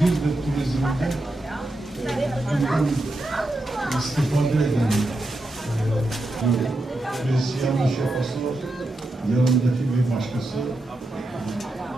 biz de turizmde e, istifade eden e, birisi. Yanındaki bir başkası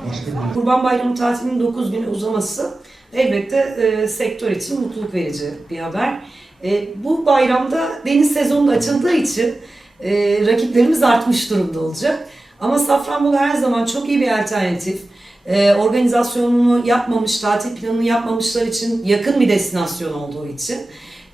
başka bir Kurban Bayramı tatilinin 9 güne uzaması elbette e, sektör için mutluluk verici bir haber. E, bu bayramda deniz sezonu açıldığı için e, rakiplerimiz artmış durumda olacak. Ama Safranbolu her zaman çok iyi bir alternatif. E, organizasyonunu yapmamış, tatil planını yapmamışlar için yakın bir destinasyon olduğu için.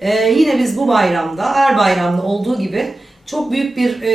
E, yine biz bu bayramda, her bayramda olduğu gibi çok büyük bir e,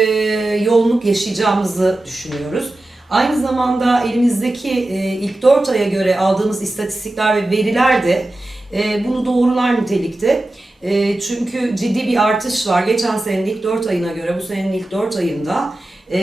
yoğunluk yaşayacağımızı düşünüyoruz. Aynı zamanda elimizdeki e, ilk 4 aya göre aldığımız istatistikler ve veriler de e, bunu doğrular nitelikte. E, çünkü ciddi bir artış var. Geçen senenin ilk 4 ayına göre bu senenin ilk 4 ayında e,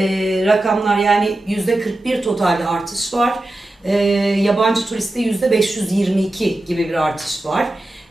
rakamlar yani %41 totalde artış var. E, yabancı turiste %522 gibi bir artış var.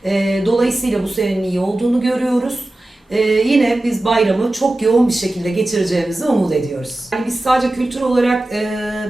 E, dolayısıyla bu senenin iyi olduğunu görüyoruz. Ee, yine biz bayramı çok yoğun bir şekilde geçireceğimizi umut ediyoruz. Yani biz sadece kültür olarak e,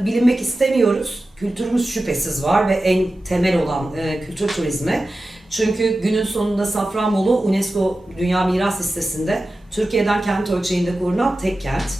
bilinmek istemiyoruz. Kültürümüz şüphesiz var ve en temel olan e, kültür turizmi. Çünkü günün sonunda Safranbolu UNESCO Dünya Miras Listesi'nde Türkiye'den kent ölçeğinde korunan tek kent.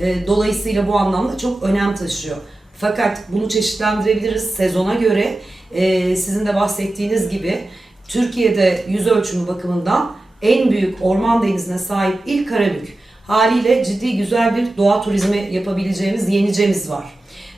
E, dolayısıyla bu anlamda çok önem taşıyor. Fakat bunu çeşitlendirebiliriz sezona göre. E, sizin de bahsettiğiniz gibi Türkiye'de yüz ölçümü bakımından en büyük orman denizine sahip ilk Karabük. Haliyle ciddi güzel bir doğa turizmi yapabileceğimiz Yenicemiz var.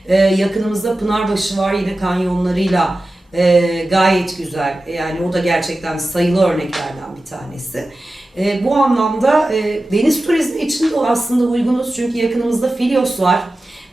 Ee, yakınımızda Pınarbaşı var yine kanyonlarıyla e, gayet güzel. Yani o da gerçekten sayılı örneklerden bir tanesi. E, bu anlamda e, deniz turizmi için de aslında uygunuz çünkü yakınımızda Filyos var.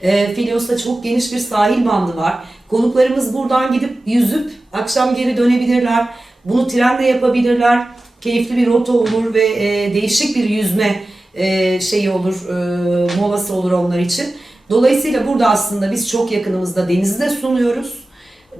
E, Filyos'ta çok geniş bir sahil bandı var. Konuklarımız buradan gidip yüzüp akşam geri dönebilirler. Bunu trenle yapabilirler keyifli bir rota olur ve e, değişik bir yüzme e, şeyi olur, e, molası olur onlar için. Dolayısıyla burada aslında biz çok yakınımızda denizi de sunuyoruz.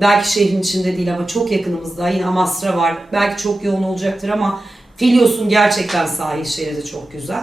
Belki şehrin içinde değil ama çok yakınımızda yine Amasra var. Belki çok yoğun olacaktır ama Filyos'un gerçekten sahil şeridi çok güzel.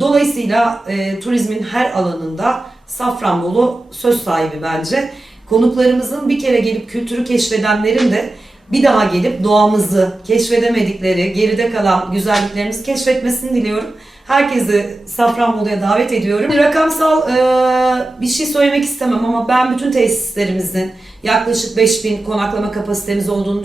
Dolayısıyla e, turizmin her alanında Safranbolu söz sahibi bence. Konuklarımızın bir kere gelip kültürü keşfedenlerin de bir daha gelip doğamızı keşfedemedikleri, geride kalan güzelliklerimizi keşfetmesini diliyorum. Herkesi Safranbolu'ya davet ediyorum. Rakamsal e, bir şey söylemek istemem ama ben bütün tesislerimizin yaklaşık 5000 konaklama kapasitemiz olduğunu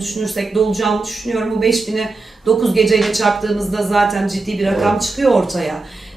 düşünürsek dolacağını düşünüyorum. Bu 5000'i 9 geceyle çarptığımızda zaten ciddi bir rakam çıkıyor ortaya.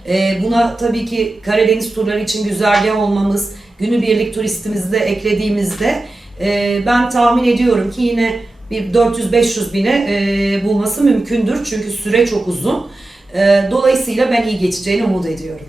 E, buna tabii ki Karadeniz turları için güzergah olmamız, günübirlik turistimizi de eklediğimizde e, ben tahmin ediyorum ki yine bir 400-500 bine e, bulması mümkündür. Çünkü süre çok uzun. E, dolayısıyla ben iyi geçeceğini umut ediyorum.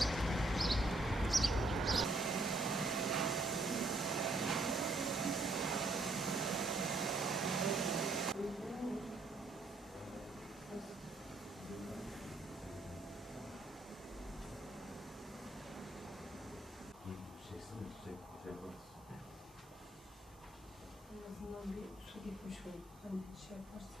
konuşmayı hani şey yaparsın.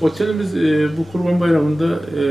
Otelimiz e, bu Kurban Bayramı'nda e,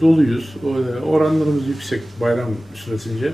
doluyuz. O- Oranlarımız yüksek bayram süresince.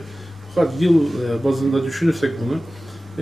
Fakat yıl e, bazında düşünürsek bunu,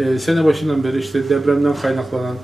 e, sene başından beri işte depremden kaynaklanan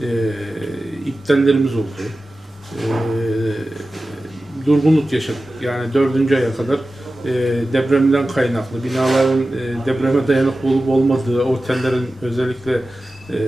e, iptallerimiz oldu. E, durgunluk yaşadık. Yani dördüncü aya kadar e, depremden kaynaklı, binaların e, depreme dayanıklı olup olmadığı, otellerin özellikle e,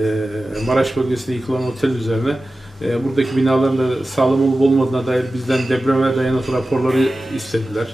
Maraş bölgesinde yıkılan otel üzerine e, buradaki binaların da sağlam olup olmadığına dair bizden depreme dayanıklı raporları istediler.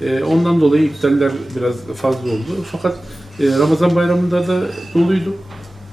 E, ondan dolayı iptaller biraz fazla oldu. Fakat e, Ramazan bayramında da doluydu.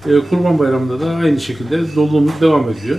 E, Kurban bayramında da aynı şekilde doluluğumuz devam ediyor.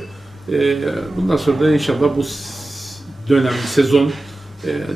Bundan sonra da inşallah bu dönem, sezon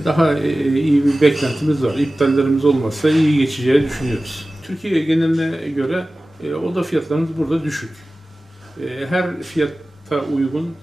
daha iyi bir beklentimiz var. İptallerimiz olmazsa iyi geçeceğini düşünüyoruz. Türkiye geneline göre oda fiyatlarımız burada düşük. Her fiyata uygun,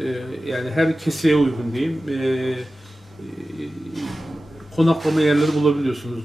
e, yani her keseye uygun diyeyim, e, e, konaklama yerleri bulabiliyorsunuz.